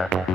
Uh-huh.